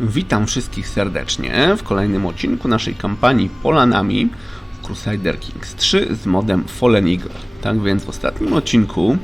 Witam wszystkich serdecznie w kolejnym odcinku naszej kampanii Polanami w Crusader Kings 3 z modem Fallen Eagle. Tak więc w ostatnim odcinku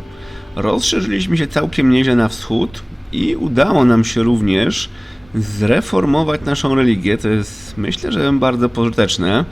rozszerzyliśmy się całkiem nieźle na wschód i udało nam się również zreformować naszą religię, co jest myślę, że bardzo pożyteczne.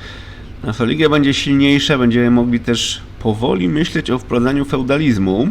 Nasza religia będzie silniejsza, będziemy mogli też powoli myśleć o wprowadzaniu feudalizmu.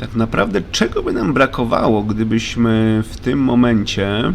Tak naprawdę czego by nam brakowało, gdybyśmy w tym momencie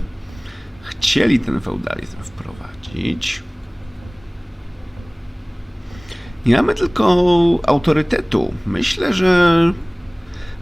chcieli ten feudalizm wprowadzić? Nie mamy tylko autorytetu. Myślę, że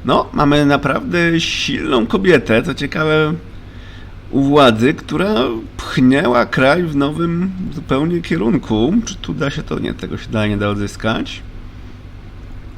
no, mamy naprawdę silną kobietę, co ciekawe, u władzy, która pchnęła kraj w nowym zupełnie kierunku. Czy tu da się to? Nie, tego się dalej nie da odzyskać.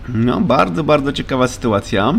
No, bardzo, bardzo ciekawa sytuacja.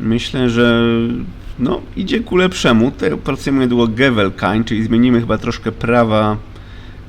Myślę, że no, idzie ku lepszemu. Tutaj opracujemy niedługo Gevelkain, czyli zmienimy chyba troszkę prawa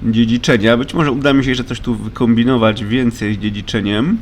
dziedziczenia. Być może uda mi się jeszcze coś tu wykombinować więcej z dziedziczeniem.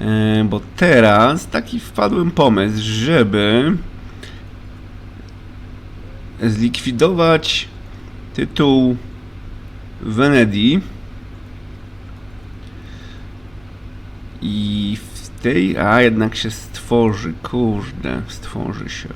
E, bo teraz taki wpadłem pomysł, żeby zlikwidować tytuł Venedi i tej, a jednak się stworzy, kurde, stworzy się.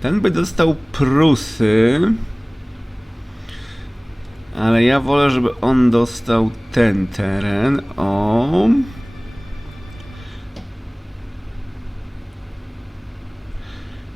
Ten by dostał Prusy, ale ja wolę, żeby on dostał ten teren, o...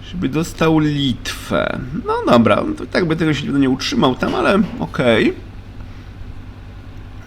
Żeby dostał Litwę. No dobra, to tak by tego się nie utrzymał tam, ale okej.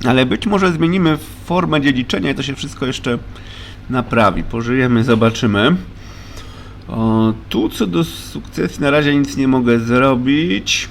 Ale być może zmienimy formę dziedziczenia i to się wszystko jeszcze naprawi. Pożyjemy, zobaczymy. O, tu co do sukcesji na razie nic nie mogę zrobić.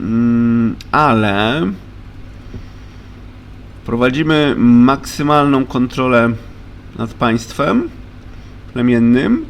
Mm, ale prowadzimy maksymalną kontrolę nad państwem plemiennym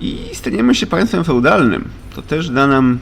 i staniemy się państwem feudalnym. To też da nam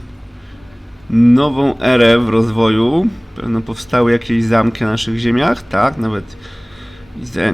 nową erę w rozwoju. Pewno powstały jakieś zamki na naszych ziemiach, tak, nawet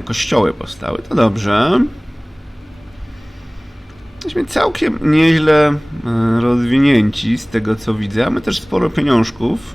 kościoły powstały, to dobrze. Jesteśmy całkiem nieźle e, rozwinięci z tego co widzę. Mamy też sporo pieniążków.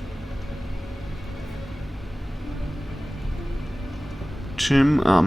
Czym? A,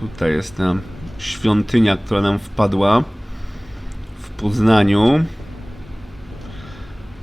tutaj jest ta świątynia, która nam wpadła w Poznaniu.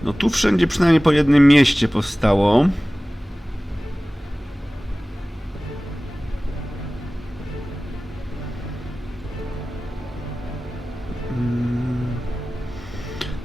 No tu wszędzie przynajmniej po jednym mieście powstało.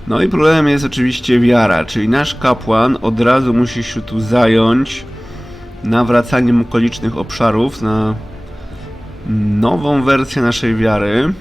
No i problemem jest oczywiście wiara, czyli nasz kapłan od razu musi się tu zająć nawracaniem okolicznych obszarów na nową wersję naszej wiary.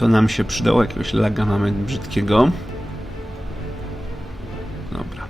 To nam się przydało, jakiegoś laga mamy brzydkiego. Dobra.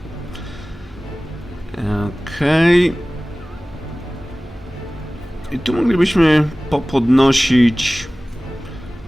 Okej. I tu moglibyśmy popodnosić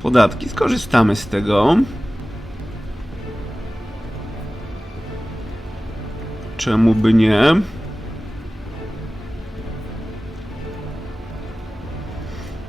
podatki. Skorzystamy z tego. Czemu by nie?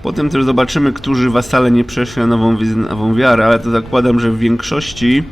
Potem też zobaczymy, którzy wasale nie przeszli na nową, nową wiarę, ale to zakładam, że w większości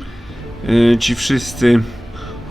yy, ci wszyscy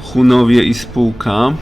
Hunowie i spółka.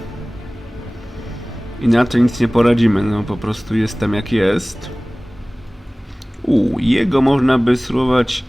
Inaczej nic nie poradzimy, no po prostu jestem jak jest. U, jego można by spróbować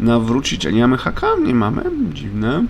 nawrócić, a nie mamy haka? Nie mamy? Dziwne.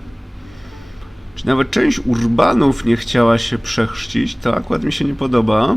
Czy nawet część urbanów nie chciała się przechrzcić? To akurat mi się nie podoba.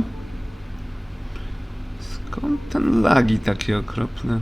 Skąd ten lagi takie okropne?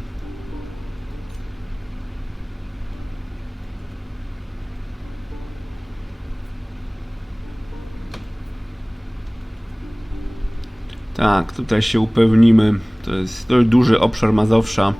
Tak, tutaj się upewnimy. To jest dość duży obszar Mazowsza.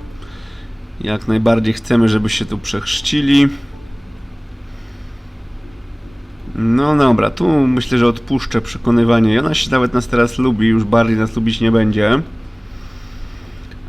Jak najbardziej chcemy, żeby się tu przechrzcili. No dobra, tu myślę, że odpuszczę przekonywanie. I ona się nawet nas teraz lubi, już bardziej nas lubić nie będzie.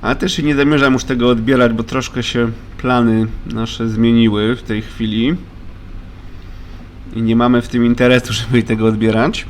Ale też nie zamierzam już tego odbierać, bo troszkę się plany nasze zmieniły w tej chwili. I nie mamy w tym interesu, żeby tego odbierać.